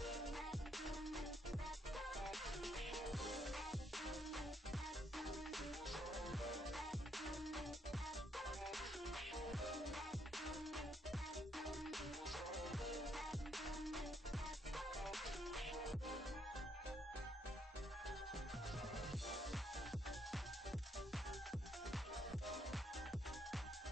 Love